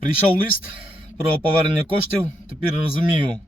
Прийшов лист про повернення коштів. Тепер розумію,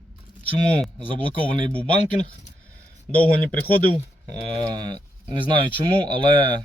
чому заблокований був банкінг. Довго не приходив. Е, Не знаю чому, але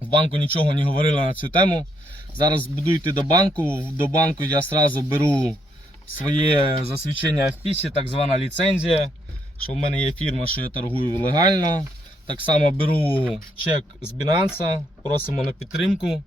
в банку нічого не говорили на цю тему. Зараз буду йти до банку. До банку я одразу беру своє засвідчення в пісі, так звана ліцензія. Що в мене є фірма, що я торгую легально. Так само беру чек з Binance, просимо на підтримку.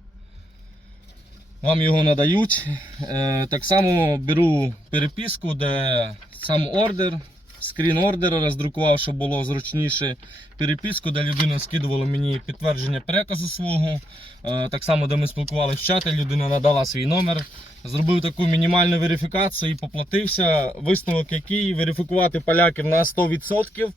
Вам його надають. Е, Так само беру переписку, де сам ордер, скрін ордера роздрукував, щоб було зручніше. Переписку, де людина скидувала мені підтвердження переказу свого. Е, Так само, де ми спілкувалися в чаті, людина надала свій номер. Зробив таку мінімальну верифікацію і поплатився. Висновок, який верифікувати поляків на 100%.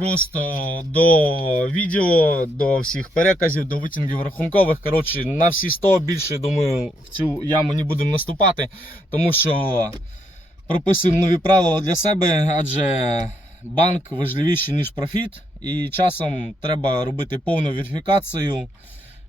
Просто до відео, до всіх переказів, до витягів рахункових. Коротше, на всі 100 більше, думаю, в цю яму не будемо наступати, тому що прописуємо нові правила для себе, адже банк важливіший, ніж профіт. І часом треба робити повну верифікацію,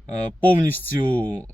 е, повністю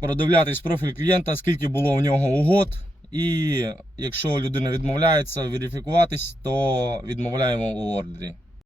продивлятись профіль клієнта, скільки було у нього угод. І якщо людина відмовляється верифікуватись, то відмовляємо у ордері.